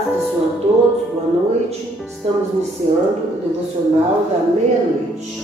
paz do Senhor a todos, boa noite. Estamos iniciando o devocional da meia-noite.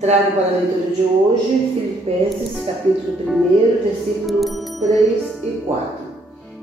Trago para a leitura de hoje Filipenses, capítulo 1, versículo 3 e 4,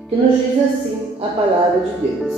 que nos diz assim a palavra de Deus.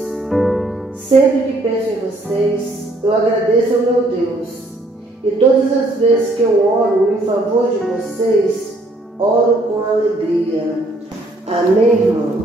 Sempre que penso em vocês, eu agradeço ao meu Deus, e todas as vezes que eu oro em favor de vocês, oro com alegria. Amém, irmãos?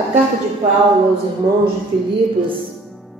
A carta de Paulo aos irmãos de Filipos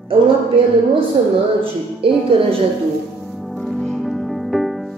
é um apelo emocionante e encorajador.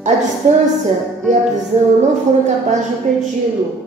A distância e a prisão não foram capazes de impedi-lo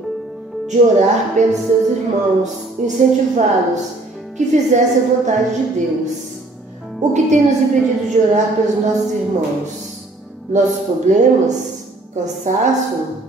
de orar pelos seus irmãos, incentivá-los que fizessem a vontade de Deus. O que tem nos impedido de orar pelos nossos irmãos? Nossos problemas? Cansaço?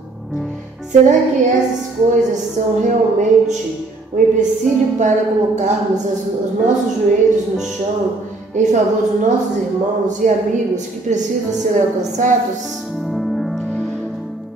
Será que essas coisas são realmente o empecilho para colocarmos os nossos joelhos no chão em favor dos nossos irmãos e amigos que precisam ser alcançados?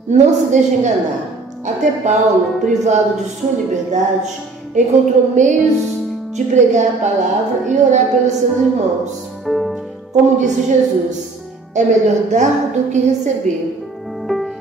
Não se deixe enganar. Até Paulo, privado de sua liberdade, encontrou meios de pregar a palavra e orar pelos seus irmãos. Como disse Jesus, é melhor dar do que receber.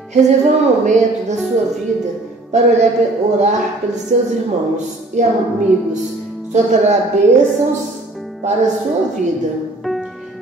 Reservar um momento da sua vida para orar pelos seus irmãos e amigos. Só trará bênçãos para a sua vida.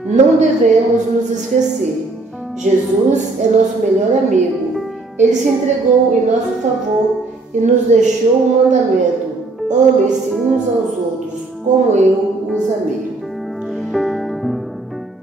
Não devemos nos esquecer. Jesus é nosso melhor amigo. Ele se entregou em nosso favor e nos deixou um mandamento: amem-se uns aos outros, como eu os amei.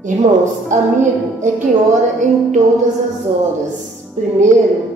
Irmãos, amigo é quem ora em todas as horas. Primeiro,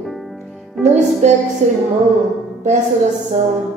não espere que seu irmão peça oração.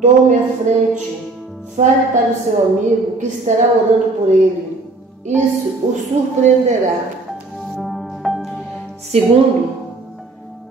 Tome a frente. Fale para o seu amigo que estará orando por ele. Isso o surpreenderá. Segundo,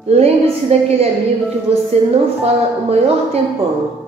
lembre-se daquele amigo que você não fala o maior tempão.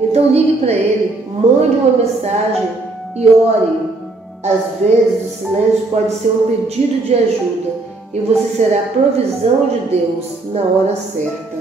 Então ligue para ele, mande uma mensagem e ore. Às vezes o silêncio pode ser um pedido de ajuda e você será provisão de Deus na hora certa.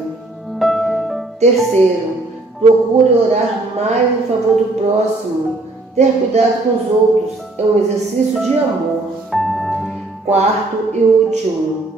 Terceiro, procure orar mais em favor do próximo. Ter cuidado com os outros é um exercício de amor. Quarto e último,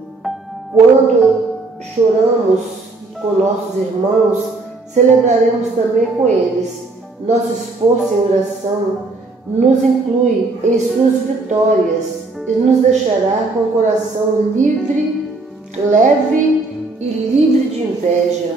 quando choramos com nossos irmãos, celebraremos também com eles. Nosso esforço em oração nos inclui em suas vitórias e nos deixará com o coração livre, leve e livre de inveja.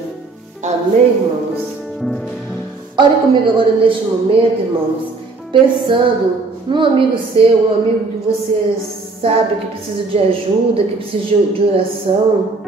Amém, irmãos? Ore comigo agora neste momento, irmãos, pensando num amigo seu, um amigo que você sabe que precisa de ajuda, que precisa de oração,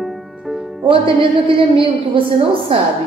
ou até mesmo aquele amigo que você não sabe,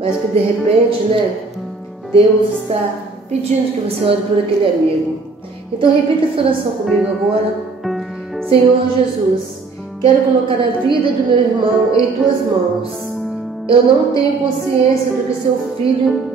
mas que de repente, né, Deus está pedindo que você ore por aquele amigo. Então repita essa oração comigo agora. Senhor Jesus, quero colocar a vida do meu irmão em tuas mãos. Eu não tenho consciência do que seu filho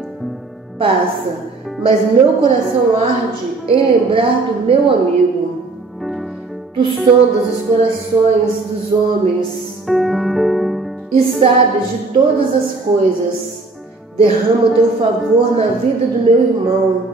passa, mas meu coração arde em lembrar do meu amigo. Tu sondas os corações dos homens e sabes de todas as coisas. Derrama o teu favor na vida do meu irmão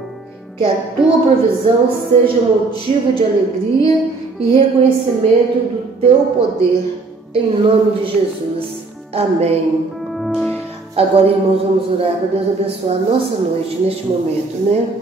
que a tua provisão seja motivo de alegria e reconhecimento do teu poder, em nome de Jesus. Amém. Agora, irmãos, vamos orar para Deus abençoar a nossa noite neste momento, né?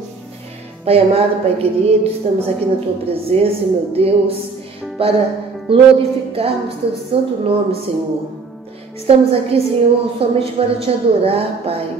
Pai amado, Pai querido, estamos aqui na tua presença, meu Deus, para glorificarmos teu santo nome, Senhor. Estamos aqui, Senhor, somente para te adorar, Pai,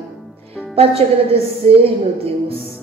para te agradecer, meu Deus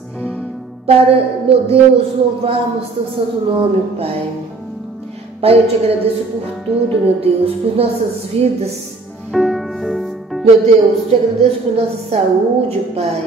para, meu Deus, louvarmos teu santo nome, Pai. Pai, eu te agradeço por tudo, meu Deus, por nossas vidas. Meu Deus, te agradeço por nossa saúde, Pai.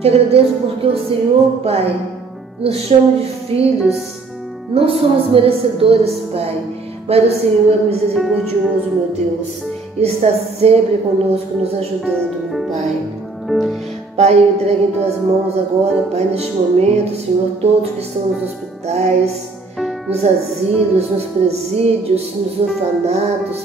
Te agradeço porque o Senhor, Pai, nos chama de filhos. Não somos merecedores, Pai, mas o Senhor é misericordioso, meu Deus, e está sempre conosco, nos ajudando, meu Pai. Pai, eu entrego em tuas mãos agora, Pai, neste momento, Senhor, todos que estão nos hospitais, nos asilos, nos presídios, nos orfanatos,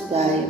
Pai,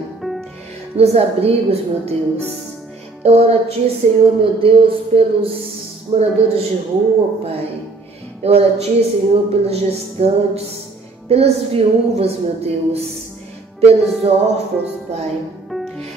nos abrigos, meu Deus. Eu oro a Ti, Senhor, meu Deus, pelos moradores de rua, Pai. Eu oro a Ti, Senhor, pelas gestantes, pelas viúvas, meu Deus, pelos órfãos, Pai.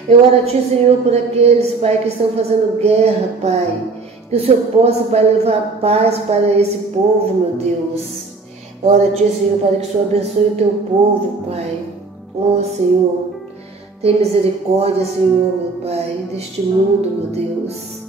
Eu oro a Ti, Senhor, por aqueles, Pai, que estão fazendo guerra, Pai. Que o Senhor possa, Pai, levar paz para esse povo, meu Deus. Eu oro a Ti, Senhor, para que o Senhor abençoe o Teu povo, Pai. Oh, Senhor, tem misericórdia, Senhor, meu Pai, deste mundo, meu Deus.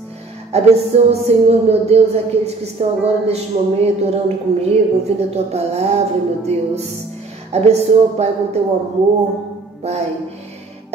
Abençoa, Senhor, meu Deus, aqueles que estão agora neste momento orando comigo, ouvindo a tua palavra, meu Deus. Abençoa, Pai, com teu amor, Pai.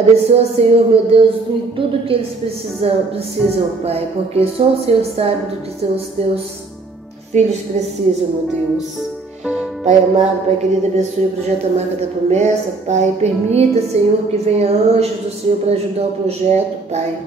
Abençoa, Senhor, meu Deus, em tudo que eles precisam, precisam, Pai, porque só o Senhor sabe do que os teus filhos precisam, meu Deus. Pai amado, Pai querido, abençoe o projeto Marca da Promessa, Pai. Permita, Senhor, que venha anjos do Senhor para ajudar o projeto, Pai.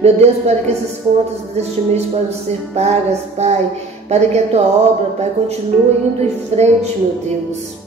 Meu Deus, para que essas contas deste mês possam ser pagas, Pai, para que a tua obra, Pai, continue indo em frente, meu Deus.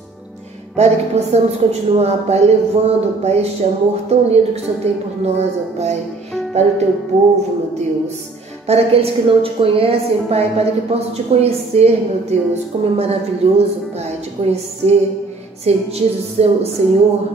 Para que possamos continuar, Pai, levando, Pai, este amor tão lindo que o Senhor tem por nós, ó Pai, para o teu povo, meu Deus. Para aqueles que não te conhecem, Pai, para que possam te conhecer, meu Deus, como é maravilhoso, Pai, te conhecer, sentir o seu Senhor,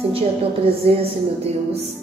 sentir a tua presença, meu Deus.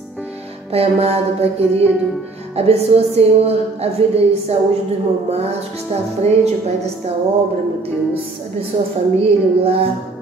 Pai amado, Pai querido, abençoa, Senhor, a vida e saúde do irmão Márcio que está à frente, Pai, desta obra, meu Deus. Abençoa a família, o lar.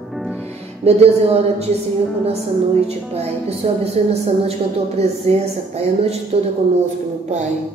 Meu Deus, eu oro a Ti, Senhor, por nossa noite, Pai. Que o Senhor abençoe nossa noite com a Tua presença, Pai. A noite toda conosco, meu Pai.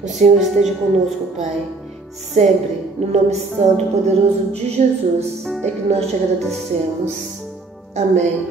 O Senhor esteja conosco, Pai. Sempre, no nome santo e poderoso de Jesus, é que nós te agradecemos. Amém.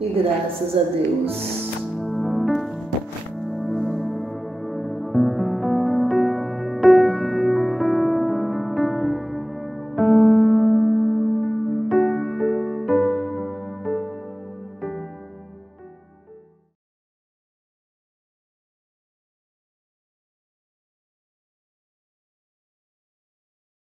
E graças a Deus.